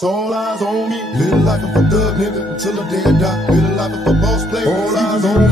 All eyes on me. Live a life of a thug nigga until the day I die. Live a life of a boss player. All eyes on me.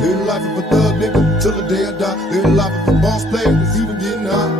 Live a life of a thug nigga until the day I die. Live a life of a boss player that's even getting high.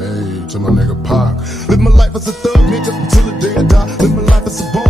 Hey, to my nigga Pac. Live my life as a thug nigga until the day I die. Live my life as a boss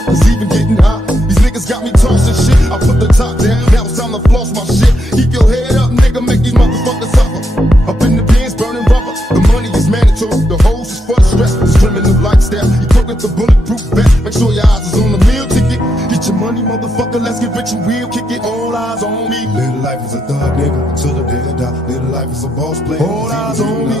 eyes is on the meal ticket. Get your money, motherfucker. Let's get rich and real. Kick it. All eyes on me. Little life is a thug nigga until the day I die. Little life is a boss player. All eyes on me.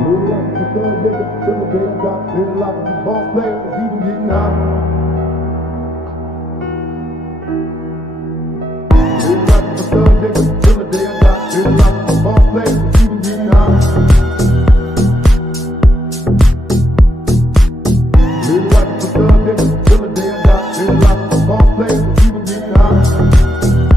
Live life as a thug nigga till the day I die. Live life as a boss. It's even getting high.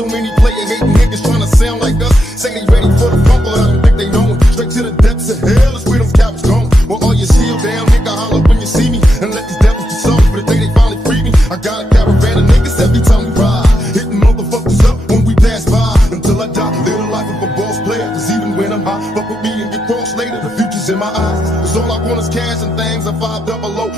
Too many player hating niggas trying to sound like us. Say they ready for the bumper, I don't think they know it. Straight to the depths of hell is where them cowards gone. Well, all you steal down, nigga, holler when you see me. And let these devils be sorry for the day they finally free me. I got a caravan of niggas every time we ride. Hitting motherfuckers up when we pass by. Until I die, live the life of a boss player. Cause even when I'm high, fuck with me and get crossed later. The future's in my eyes. Cause all I want is cash and things. I five double low,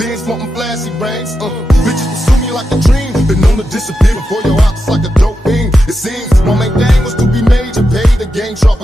bands wantin' flashy rings. Uh.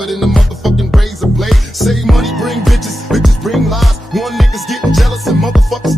In the motherfucking razor blade. Save money, bring bitches, bitches bring lies. One nigga's getting jealous and motherfuckers